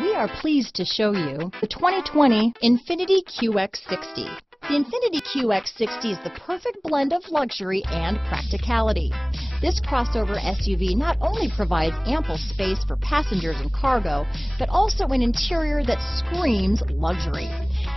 We are pleased to show you the 2020 Infiniti QX60. The Infiniti QX60 is the perfect blend of luxury and practicality. This crossover SUV not only provides ample space for passengers and cargo, but also an interior that screams luxury.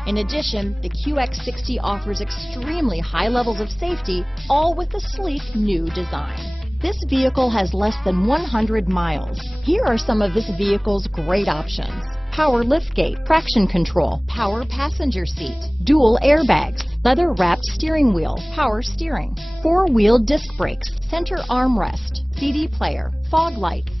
In addition, the QX60 offers extremely high levels of safety, all with a sleek new design. This vehicle has less than 100 miles. Here are some of this vehicle's great options. Power liftgate, traction control, power passenger seat, dual airbags, leather wrapped steering wheel, power steering, four wheel disc brakes, center armrest, CD player, fog lights,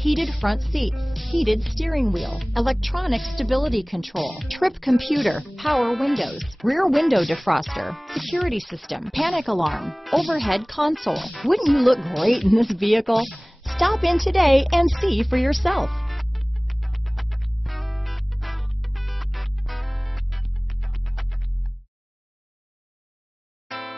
heated front seats, heated steering wheel, electronic stability control, trip computer, power windows, rear window defroster, security system, panic alarm, overhead console. Wouldn't you look great in this vehicle? Stop in today and see for yourself.